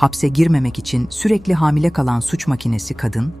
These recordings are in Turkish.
hapse girmemek için sürekli hamile kalan suç makinesi kadın,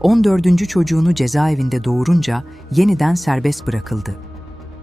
14. çocuğunu cezaevinde doğurunca yeniden serbest bırakıldı.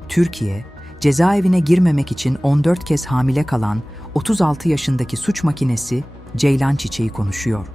Türkiye, cezaevine girmemek için 14 kez hamile kalan 36 yaşındaki suç makinesi Ceylan Çiçeği konuşuyor.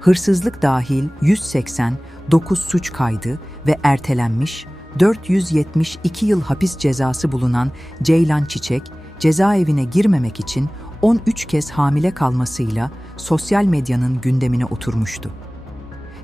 Hırsızlık dahil 189 suç kaydı ve ertelenmiş 472 yıl hapis cezası bulunan Ceylan Çiçek, cezaevine girmemek için 13 kez hamile kalmasıyla sosyal medyanın gündemine oturmuştu.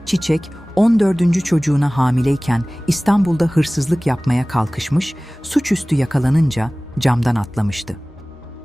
Çiçek, 14. çocuğuna hamileyken İstanbul'da hırsızlık yapmaya kalkışmış, suçüstü yakalanınca camdan atlamıştı.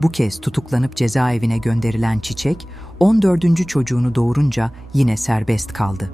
Bu kez tutuklanıp cezaevine gönderilen Çiçek, 14. çocuğunu doğurunca yine serbest kaldı.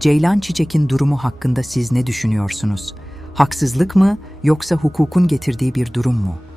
Ceylan Çiçek'in durumu hakkında siz ne düşünüyorsunuz? Haksızlık mı yoksa hukukun getirdiği bir durum mu?